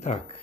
Tag.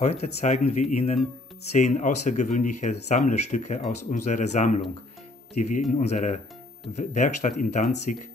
Heute zeigen wir Ihnen zehn außergewöhnliche Sammlerstücke aus unserer Sammlung, die wir in unserer Werkstatt in Danzig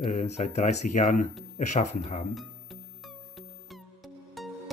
äh, seit 30 Jahren erschaffen haben.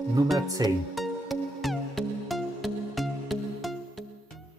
Nummer 10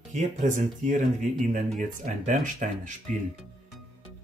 Hier präsentieren wir Ihnen jetzt ein Bernsteinspiel,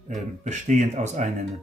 äh, bestehend aus einem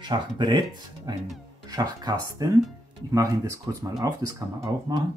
Schachbrett, einem Schachkasten. Ich mache ihn das kurz mal auf, das kann man auch machen.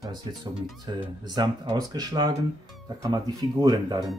Das jetzt so mit äh, Samt ausgeschlagen. Da kann man die Figuren darin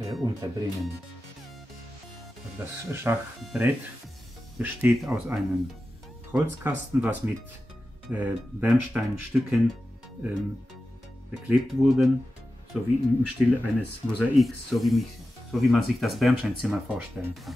äh, unterbringen. Das Schachbrett besteht aus einem Holzkasten, was mit äh, Bernsteinstücken ähm, beklebt wurden, sowie im Stil eines Mosaiks, so wie, mich, so wie man sich das Bernsteinzimmer vorstellen kann.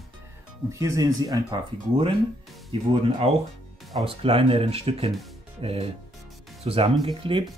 Und hier sehen Sie ein paar Figuren, die wurden auch aus kleineren Stücken äh, zusammengeklebt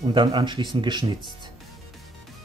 und dann anschließend geschnitzt.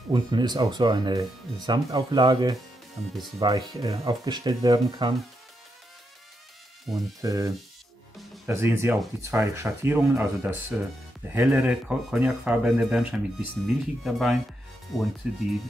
Unten ist auch so eine Samtauflage, damit es weich äh, aufgestellt werden kann. Und äh, da sehen Sie auch die zwei Schattierungen, also das äh, hellere cognacfarbene Bernstein mit bisschen milchig dabei und die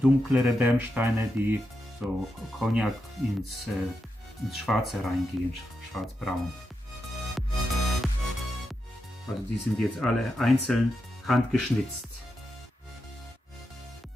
dunklere Bernsteine, die so Cognac ins, äh, ins Schwarze reingehen, schwarzbraun. Also die sind jetzt alle einzeln handgeschnitzt.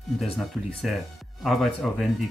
Und das ist natürlich sehr arbeitsaufwendig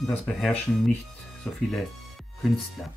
und das beherrschen nicht so viele Künstler.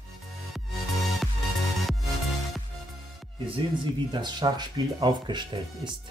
Hier sehen Sie, wie das Schachspiel aufgestellt ist.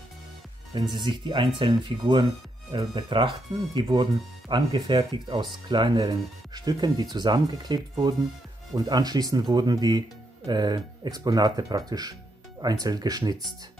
Wenn Sie sich die einzelnen Figuren äh, betrachten, die wurden angefertigt aus kleineren Stücken, die zusammengeklebt wurden und anschließend wurden die äh, Exponate praktisch einzeln geschnitzt.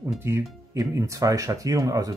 Und die eben in zwei Schattierungen, also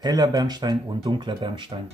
heller Bernstein und dunkler Bernstein,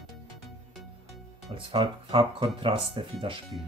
als Farb Farbkontraste für das Spiel.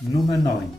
Nummer 9.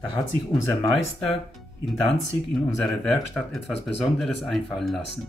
Da hat sich unser Meister in Danzig in unserer Werkstatt etwas Besonderes einfallen lassen.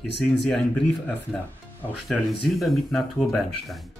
Hier sehen Sie einen Brieföffner aus Sterling Silber mit Naturbernstein.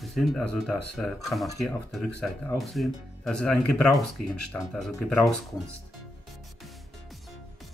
Wir sind also, das äh, kann man hier auf der Rückseite auch sehen, das ist ein Gebrauchsgegenstand, also Gebrauchskunst.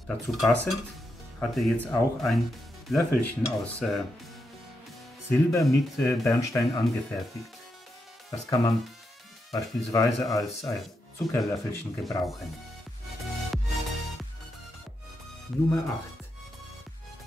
Dazu passend hat er jetzt auch ein Löffelchen aus äh, Silber mit äh, Bernstein angefertigt. Das kann man beispielsweise als Zuckerlöffelchen gebrauchen. Nummer 8.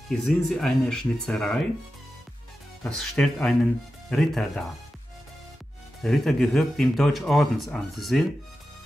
Hier sehen Sie eine Schnitzerei. Das stellt einen Ritter dar. Der Ritter gehört dem Deutschordens an. Sie sehen,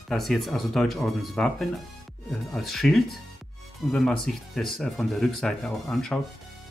das ist jetzt also Deutschordenswappen äh, als Schild. Und wenn man sich das äh, von der Rückseite auch anschaut,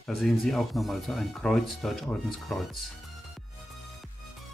da sehen Sie auch nochmal so ein Kreuz, Deutschordenskreuz.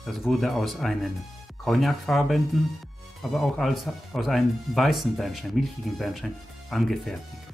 Das wurde aus einem cognacfarbenen, aber auch als, aus einem weißen Bernstein, milchigen Bernstein angefertigt.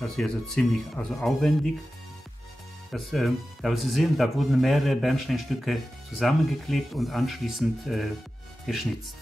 Das ist also ziemlich also aufwendig. Das, äh, aber Sie sehen, da wurden mehrere Bernsteinstücke zusammengeklebt und anschließend äh, geschnitzt.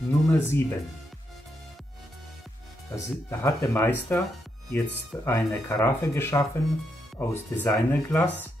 Nummer 7. Das, da hat der Meister jetzt eine Karaffe geschaffen aus Designerglas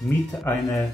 mit einer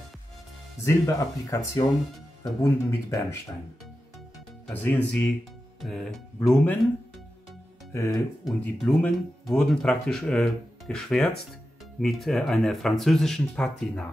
Silberapplikation verbunden mit Bernstein. Da sehen Sie äh, Blumen äh, und die Blumen wurden praktisch äh, geschwärzt mit äh, einer französischen Patina.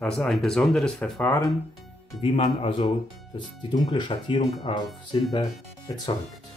Das ist ein besonderes Verfahren, wie man also das, die dunkle Schattierung auf Silber erzeugt.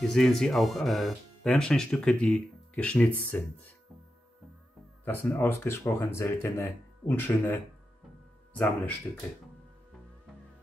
Hier sehen Sie auch äh, Bernsteinstücke, die geschnitzt sind. Das sind ausgesprochen seltene und schöne Sammlerstücke.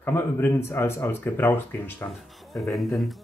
Kann man übrigens als, als Gebrauchsgegenstand verwenden,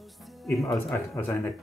eben als, als eine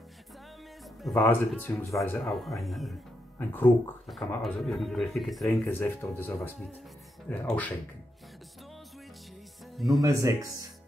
Vase bzw. auch ein, äh, ein Krug. Da kann man also irgendwelche Getränke, Säfte oder sowas mit äh, ausschenken. Nummer 6.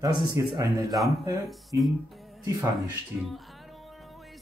Das ist jetzt eine Lampe im Tiffany-Stil.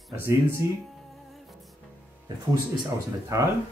Da sehen Sie, der Fuß ist aus Metall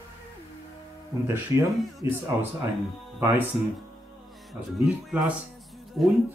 und der Schirm ist aus einem weißen also Milchglas und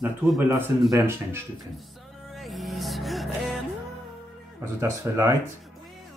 naturbelassenen Bernsteinstücken. Also das verleiht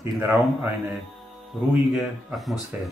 dem Raum eine ruhige Atmosphäre.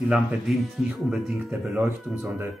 Die Lampe dient nicht unbedingt der Beleuchtung, sondern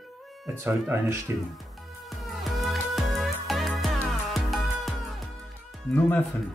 erzeugt eine Stimmung. Nummer 5.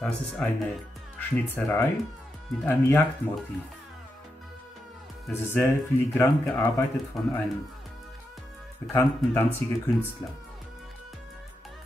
Das ist eine Schnitzerei mit einem Jagdmotiv. Das ist sehr filigran gearbeitet von einem bekannten Danziger Künstler.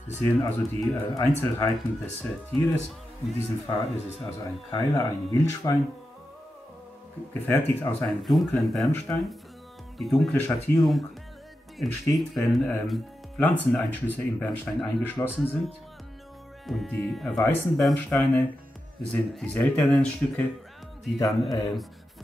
Sie sehen also die äh, Einzelheiten des äh, Tieres. In diesem Fall ist es also ein Keiler, ein Wildschwein, gefertigt aus einem dunklen Bernstein. Die dunkle Schattierung entsteht, wenn ähm, Pflanzeneinschlüsse im Bernstein eingeschlossen sind. Und die äh, weißen Bernsteine sind die seltenen Stücke, die dann äh,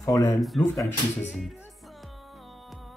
volle Lufteinschlüsse sind.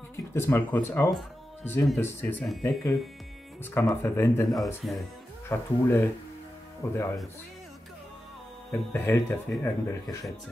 Ich klicke das mal kurz auf. Sie sehen, das ist jetzt ein Deckel das kann man verwenden als eine Schatulle oder als Behälter für irgendwelche Schätze.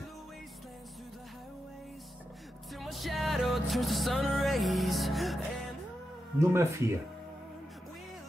Nummer 4.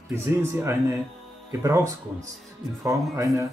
Hier sehen Sie eine Gebrauchskunst in Form einer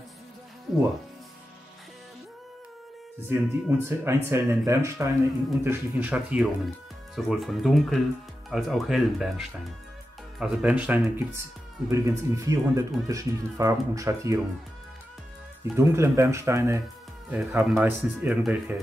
Uhr. Sehen die einzelnen Bernsteine in unterschiedlichen Schattierungen, sowohl von dunkel als auch hellen Bernsteinen. Also Bernsteine gibt es übrigens in 400 unterschiedlichen Farben und Schattierungen. Die dunklen Bernsteine äh, haben meistens irgendwelche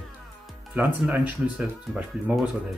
Pflanzeneinschlüsse, zum Beispiel Moos oder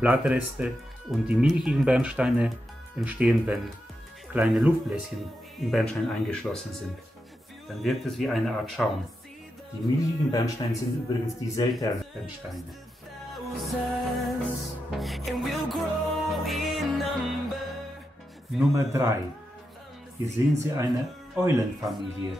Blattreste. Und die milchigen Bernsteine entstehen, wenn kleine Luftbläschen im Bernstein eingeschlossen sind. Dann wirkt es wie eine Art Schaum. Die milchigen Bernsteine sind übrigens die seltenen Bernsteine. Nummer 3. Hier sehen Sie eine Eulenfamilie,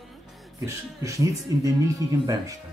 geschnitzt in den milchigen Bernstein.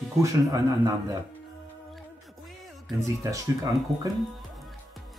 Die kuscheln aneinander. Wenn Sie sich das Stück angucken,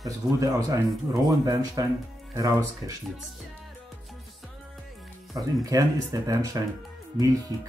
das wurde aus einem rohen Bernstein herausgeschnitzt. Also im Kern ist der Bernstein milchig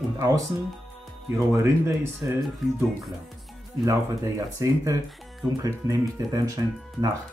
und außen die rohe Rinde ist äh, viel dunkler. Im Laufe der Jahrzehnte dunkelt nämlich der Bernstein nach.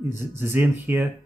Sie sehen hier,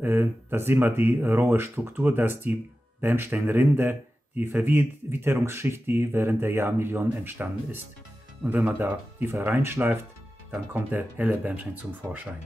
äh, da sehen wir die rohe Struktur, dass die Bernsteinrinde, die Verwitterungsschicht, die während der Jahrmillionen entstanden ist. Und wenn man da tiefer reinschleift, dann kommt der helle Bernstein zum Vorschein.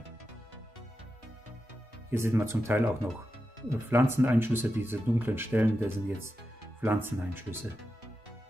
Hier sieht man zum Teil auch noch äh, Pflanzeneinschlüsse, diese dunklen Stellen, das sind jetzt Pflanzeneinschlüsse.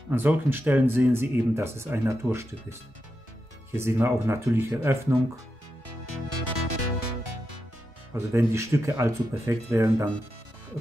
An solchen Stellen sehen Sie eben, dass es ein Naturstück ist. Hier sehen wir auch natürliche Öffnung. Also wenn die Stücke allzu perfekt wären, dann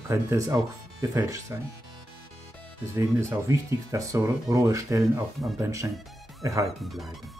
könnte es auch gefälscht sein. Deswegen ist auch wichtig, dass so rohe Stellen auch am Bernstein erhalten bleiben.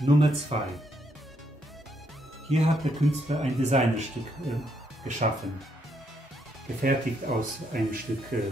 Nummer 2. Hier hat der Künstler ein Designerstück äh, geschaffen, gefertigt aus einem Stück äh,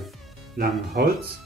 langem Holz,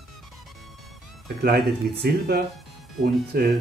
verkleidet mit Silber und äh,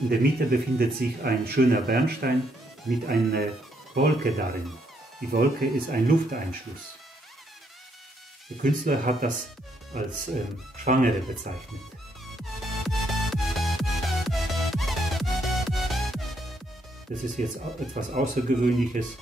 in der Mitte befindet sich ein schöner Bernstein mit einer Wolke darin. Die Wolke ist ein Lufteinschluss. Der Künstler hat das als ähm, Schwangere bezeichnet. Das ist jetzt etwas Außergewöhnliches.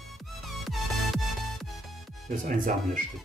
Das ist ein Sammlerstück.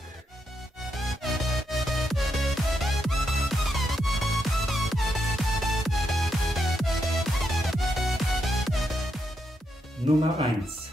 Nummer 1.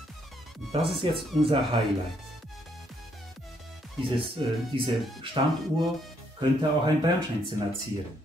Das ist jetzt unser Highlight. Dieses, äh, diese Standuhr könnte auch ein Bernsteinzimmer zieren.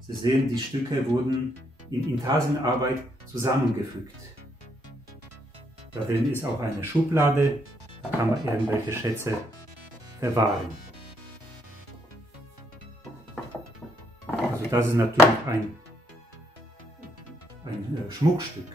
Sie sehen, die Stücke wurden in Intarsienarbeit zusammengefügt. Da drin ist auch eine Schublade, da kann man irgendwelche Schätze verwahren. Also das ist natürlich ein, ein äh, Schmuckstück.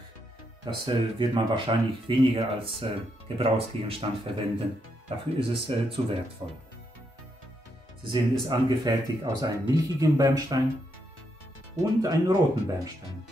Das äh, wird man wahrscheinlich weniger als äh, Gebrauchsgegenstand verwenden. Dafür ist es zu wertvoll. Sie sehen, es ist angefertigt aus einem milchigen Bernstein und einem roten Bernstein.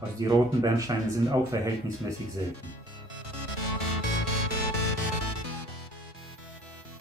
Also die roten Bernsteine sind auch verhältnismäßig selten.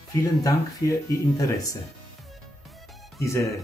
Vielen Dank für Ihr Interesse. Diese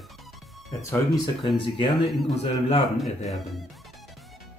Erzeugnisse können Sie gerne in unserem Laden erwerben.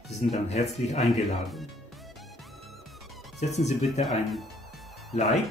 Sie sind dann herzlich eingeladen. Setzen Sie bitte ein Like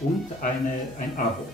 und eine, ein Abo.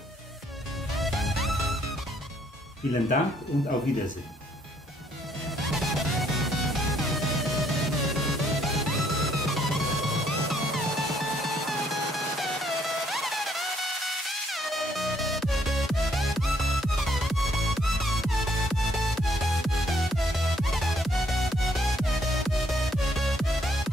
Vielen Dank und auf Wiedersehen.